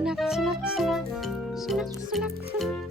ナッスナッスナッスナッスナッスナッ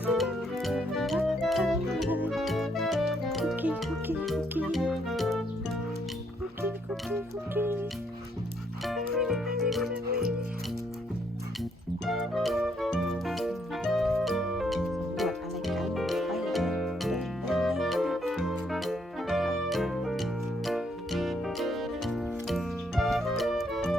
スコキコキコキコキコキコキ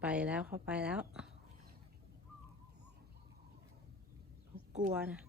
ไปแล้วเขาไปแล้วเขากลัวนะ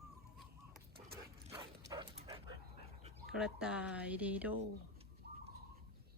กระต่ายดีโด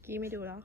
กี้ไม่ดูแล้ว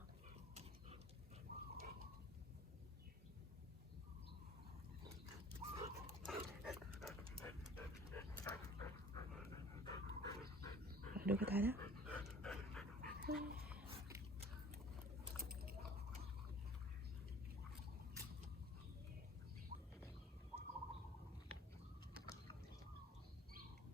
ดูกระต่ายแล้ว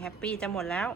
แฮปปี้จะหมดแล้ว